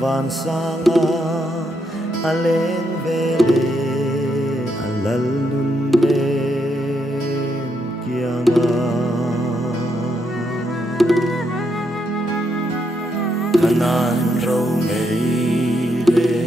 van về alen vele alal nun kia kianga kanan râu ngây lê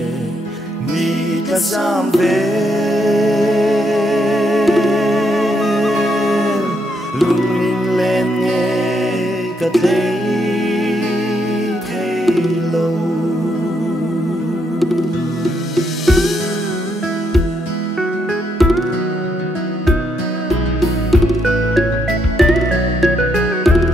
ni ta sam về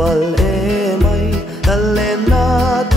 wal e mai alena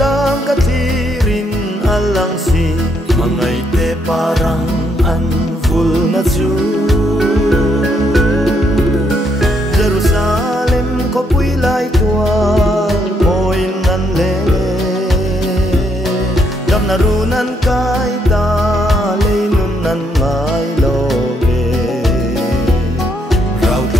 dam ka thirin alang si mangai te parang an ful na chu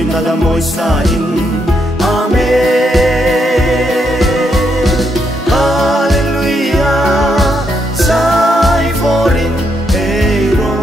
trôi môi na là môi xa in. Amen. Hallelujah. Sai forin eiro.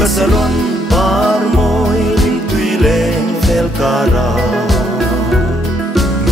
Kasaron par môi lim tùy lên fel cara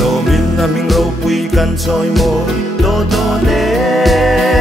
Lo min na mình râu pui kan soi môi Do do ne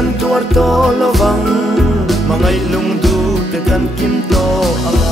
kan tuar to lovang mangai lung du te kan kim to anga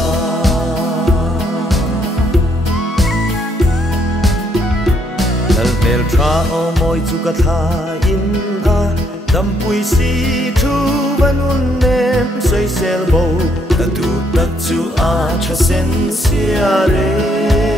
dal bel tra o moi chu ka tha in a dam pui si thu vanun nem sei sel bo ta tu tak chu a cha sen sia re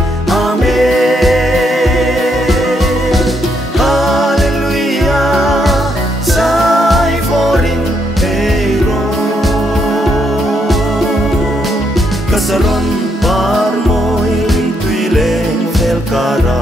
cara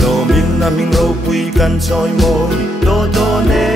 Lo min na min lo pui kan choi moi do do ne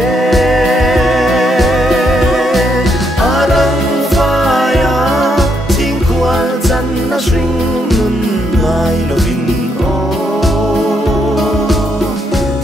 na hring nun ngai lo in o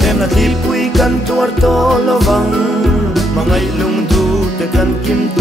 kem na thi pui kan tuar to lo vang mangai lung du te kan kim tu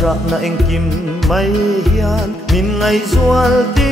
tra na eng kim mai hian min ngai zual ti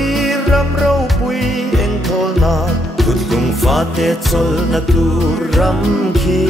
ram râu pui eng thol na. Tut lung fa te chol na tu ram khi.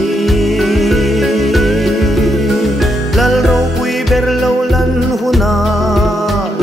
Lal râu pui ber lo lan huna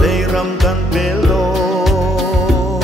le ram kan belo lo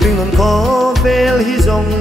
ring on ko bel hi zong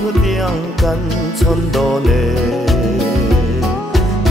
hu tiang kan chon do ne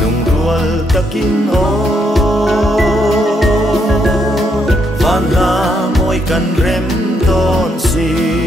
lung rual takin o moi rem ton si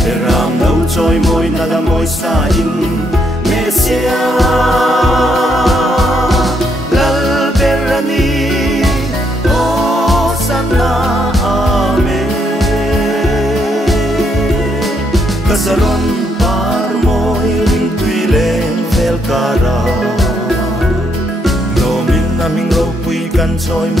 近在每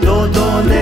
多多你。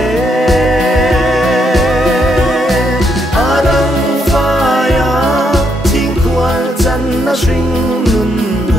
阿楞花呀，天阔真那寻论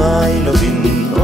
爱了云哦，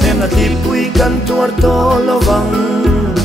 天那地归跟多多了望，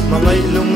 忙爱了。